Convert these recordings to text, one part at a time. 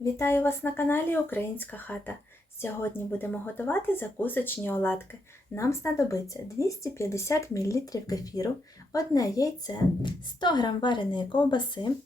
Вітаю вас на каналі Українська хата. Сьогодні будемо готувати закусочні оладки. Нам знадобиться 250 мл кефіру, одне яйце, 100 г вареної ковбаси,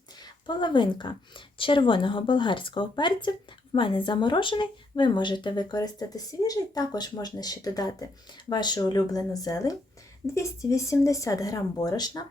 половинка червоного болгарського перцю. В мене заморожений, ви можете використати свіжий, також можна ще додати вашу улюблену зелень, 280 г борошна,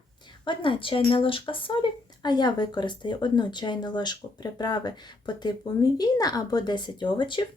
1 чайна ложка солі, а я використаю 1 чайну ложку приправи по типу мівіна або 10 овочів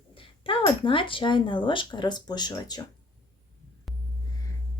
та 1 чайна ложка розпушувачу.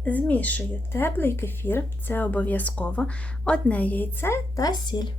Змішую теплий кефір, це обов'язково, одне яйце та сіль.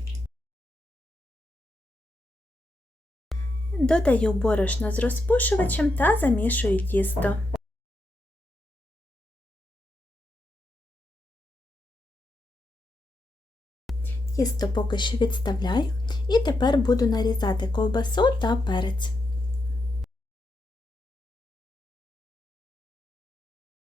Додаю борошно з розпушувачем та замішую тісто. Тісто поки що відставляю і тепер буду нарізати ковбасу та перець.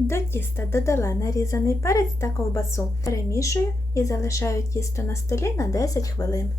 До тіста додала нарізаний перець та ковбасу. Перемішую і залишаю тісто на столі на 10 хвилин.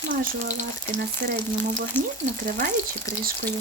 Смажу оладки на середньому вогні, накриваючи кришкою.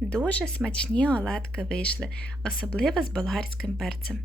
Дуже смачні оладки вийшли, особливо з болгарським перцем.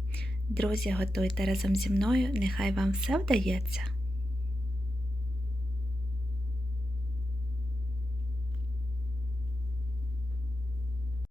Друзі, готуйте разом зі мною, нехай вам все вдається.